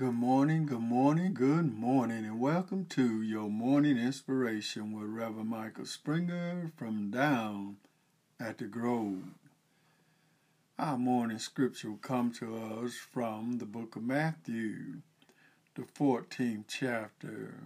Good morning, good morning, good morning, and welcome to your morning inspiration with Reverend Michael Springer from down at the Grove. Our morning scripture will come to us from the book of Matthew, the 14th chapter,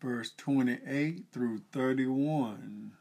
verse 28 through 31.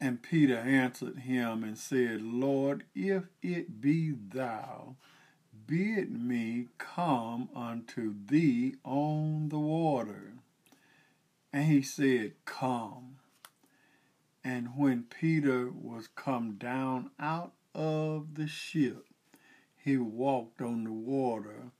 And Peter answered him and said, Lord, if it be thou, bid me come unto thee on the water. And he said, Come. And when Peter was come down out of the ship, he walked on the water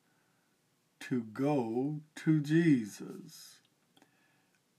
to go to Jesus.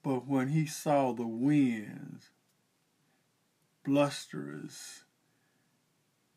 But when he saw the winds blusterous,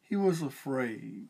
he was afraid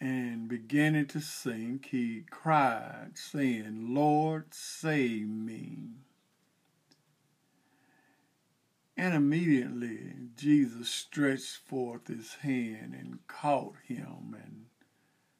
and beginning to sink, he cried, saying, Lord, save me. And immediately Jesus stretched forth his hand and caught him and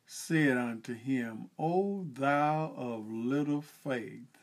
said unto him, O thou of little faith,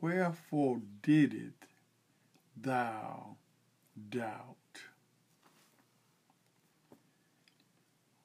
wherefore didst thou doubt?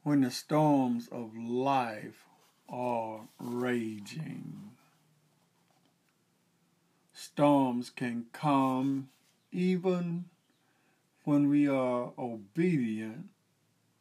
When the storms of life are raging. Storms can come even when we are obedient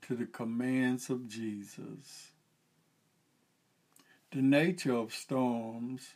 to the commands of Jesus. The nature of storms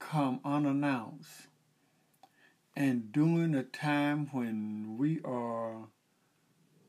come unannounced and during a time when we are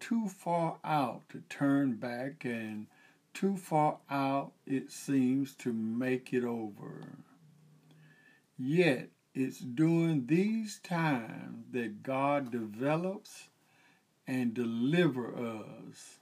too far out to turn back and too far out it seems to make it over. Yet it's during these times that God develops and delivers us.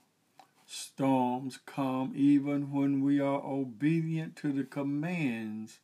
Storms come even when we are obedient to the commands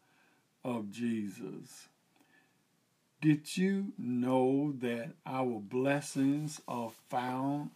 of Jesus. Did you know that our blessings are found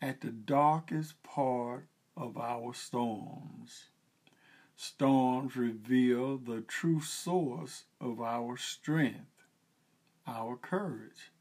at the darkest part of our storms. Storms reveal the true source of our strength, our courage.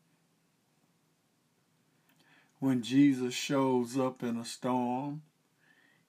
When Jesus shows up in a storm,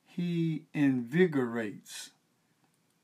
he invigorates,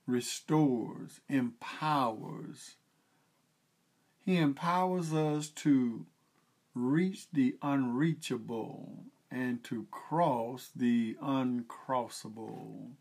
restores, empowers. He empowers us to reach the unreachable and to cross the uncrossable.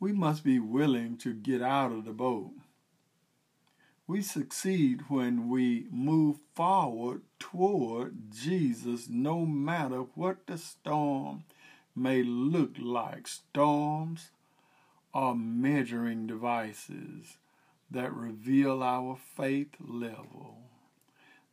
We must be willing to get out of the boat. We succeed when we move forward toward Jesus no matter what the storm may look like. Storms are measuring devices that reveal our faith level.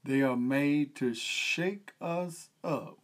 They are made to shake us up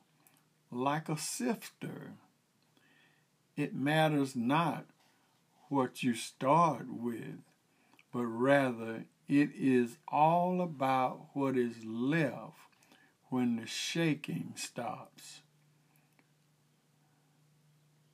like a sifter. It matters not what you start with, but rather it is all about what is left when the shaking stops.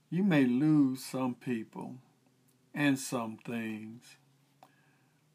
You may lose some people and some things,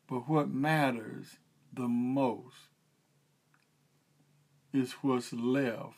but what matters the most is what's left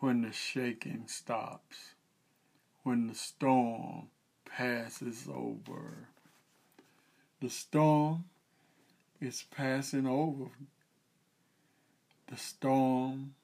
when the shaking stops, when the storm passes over. The storm is passing over. The storm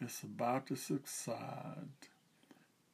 is about to subside.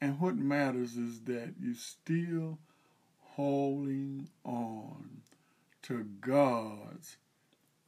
And what matters is that you're still holding on to God's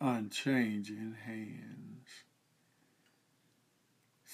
unchanging hands.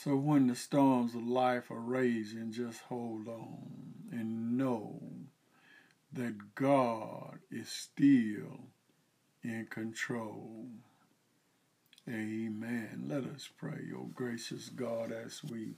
So when the storms of life are raging, just hold on and know that God is still in control. Amen. Let us pray, O gracious God, as we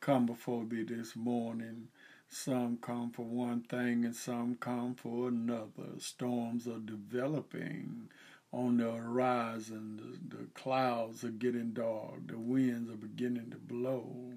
come before thee this morning. Some come for one thing and some come for another. Storms are developing on the horizon. The, the clouds are getting dark. The winds are beginning to blow.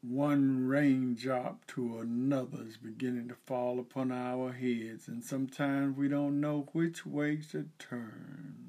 one raindrop to another is beginning to fall upon our heads, and sometimes we don't know which way to turn.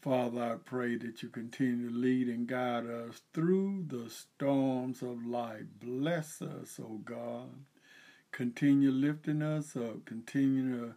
Father, I pray that you continue to lead and guide us through the storms of life. Bless us, O oh God. Continue lifting us up. Continue to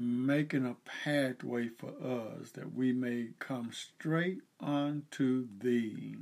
making a pathway for us that we may come straight unto thee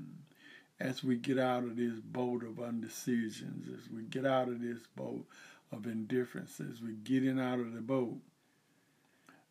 as we get out of this boat of undecisions, as we get out of this boat of indifference, as we get in out of the boat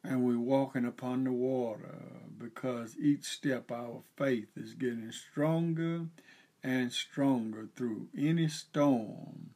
and we're walking upon the water because each step our faith is getting stronger and stronger through any storm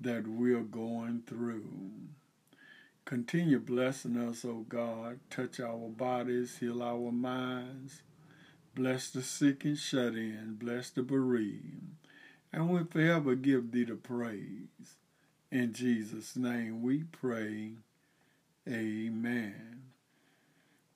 that we're going through. Continue blessing us, O God. Touch our bodies, heal our minds, Bless the sick and shut in. Bless the bereaved. And we'll forever give thee the praise. In Jesus' name we pray. Amen.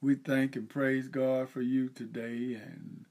We thank and praise God for you today. And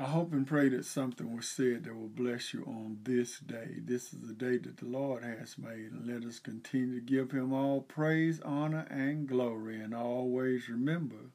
I hope and pray that something was said that will bless you on this day. This is the day that the Lord has made. And let us continue to give him all praise, honor, and glory. And always remember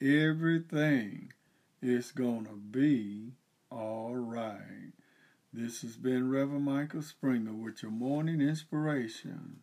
everything is going to be all right. This has been Reverend Michael Springer with your morning inspiration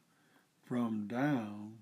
from down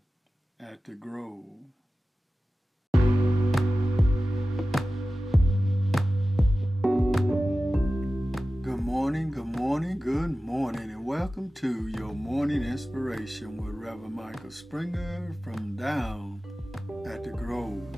at the Grove. Welcome to your morning inspiration with Reverend Michael Springer from down at the Grove.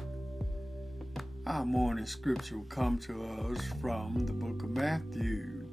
Our morning scripture will come to us from the book of Matthew,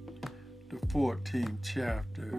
the 14th chapter,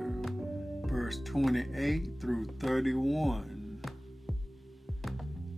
verse 28 through 31.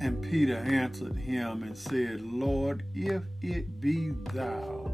And Peter answered him and said, Lord, if it be thou,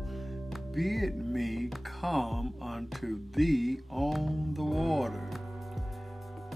bid me come unto thee on the water.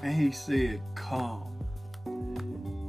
And he said, Come.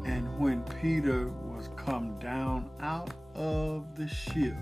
And when Peter was come down out of the ship,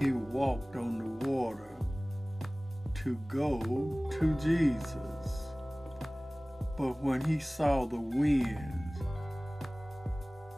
he walked on the water to go to Jesus. But when he saw the winds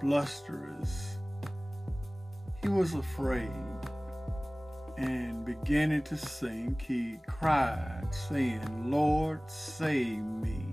blusterous, he was afraid and beginning to sink, he cried, saying, Lord, save me.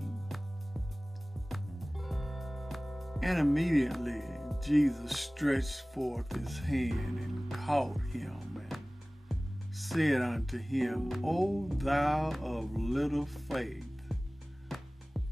And immediately Jesus stretched forth his hand and caught him and said unto him, O thou of little faith,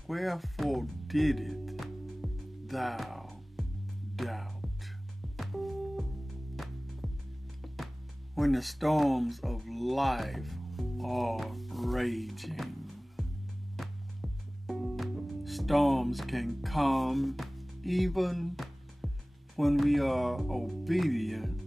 wherefore didst thou doubt? When the storms of life are raging, storms can come even when we are obedient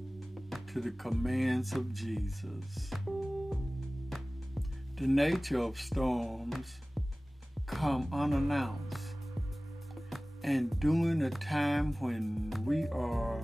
to the commands of Jesus. The nature of storms come unannounced and during a time when we are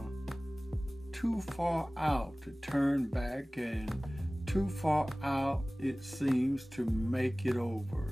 too far out to turn back and too far out it seems to make it over.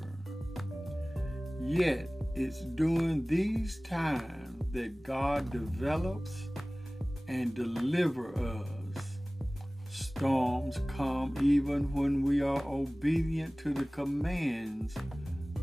Yet it's during these times that God develops and delivers us. Storms come even when we are obedient to the commands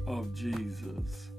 of Jesus.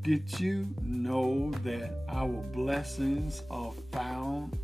Did you know that our blessings are found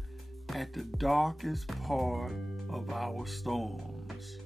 at the darkest part of our storms?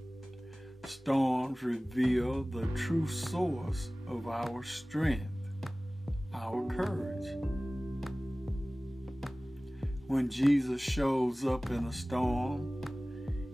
Storms reveal the true source of our strength our courage. When Jesus shows up in a storm,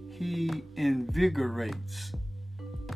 he invigorates,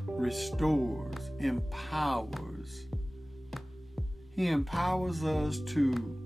restores, empowers. He empowers us to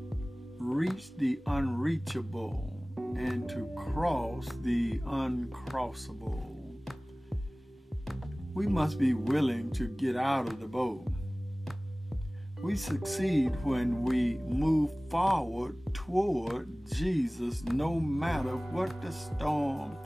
reach the unreachable and to cross the uncrossable. We must be willing to get out of the boat we succeed when we move forward toward Jesus no matter what the storm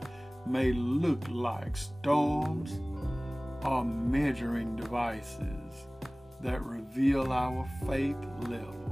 may look like storms are measuring devices that reveal our faith level.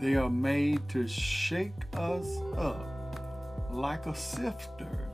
They are made to shake us up like a sifter.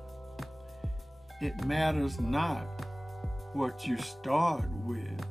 It matters not what you start with,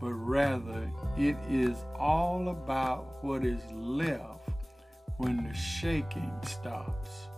but rather it is all about what is left when the shaking stops.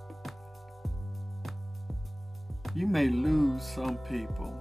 You may lose some people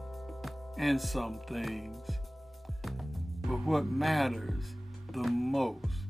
and some things, but what matters the most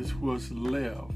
is what's left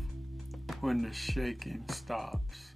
when the shaking stops,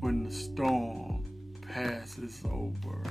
when the storm passes over.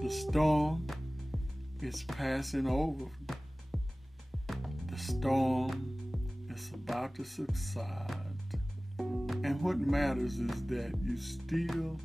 The storm is passing over. The storm is about to subside. And what matters is that you still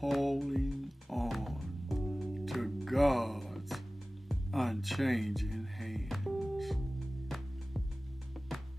holding on to God's unchanging hands.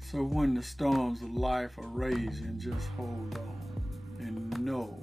So when the storms of life are raging, just hold on and know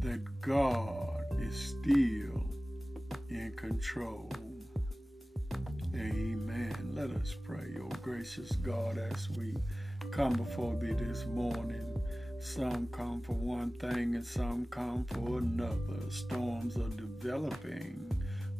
that God is still in control. Amen. Let us pray, oh gracious God, as we come before thee this morning. Some come for one thing and some come for another. Storms are developing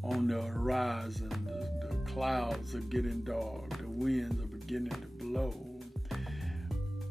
on the horizon. The, the clouds are getting dark. The winds are beginning to blow.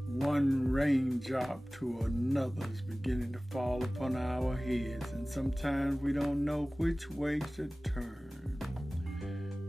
One raindrop to another is beginning to fall upon our heads, and sometimes we don't know which way to turn.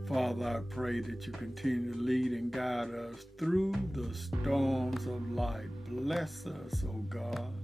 Father, I pray that you continue to lead and guide us through the storms of life. Bless us, O oh God.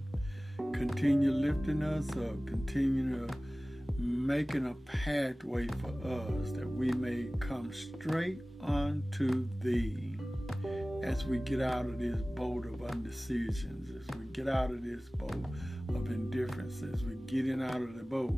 Continue lifting us up. Continue to making a pathway for us that we may come straight unto thee as we get out of this boat of undecisions, as we get out of this boat of indifference, as we get in out of the boat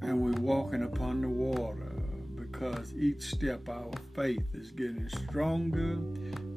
and we're walking upon the water because each step our faith is getting stronger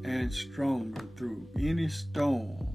and stronger through any storm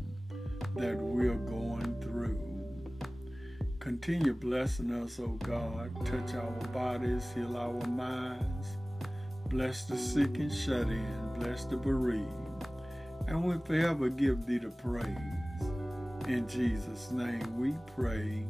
that we're going through. Continue blessing us, O oh God. Touch our bodies, heal our minds. Bless the sick and shut in. Bless the bereaved. And we'll forever give thee the praise. In Jesus' name we pray.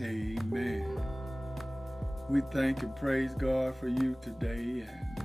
Amen. We thank and praise God for you today. And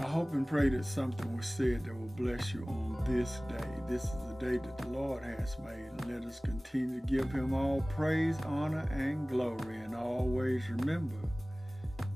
I hope and pray that something was said that will bless you on this day. This is day that the Lord has made. Let us continue to give him all praise, honor, and glory. And always remember,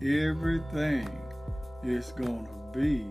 everything is going to be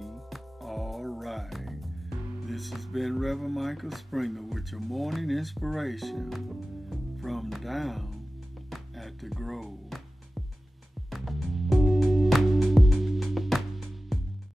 all right. This has been Reverend Michael Springer with your morning inspiration from down at the Grove.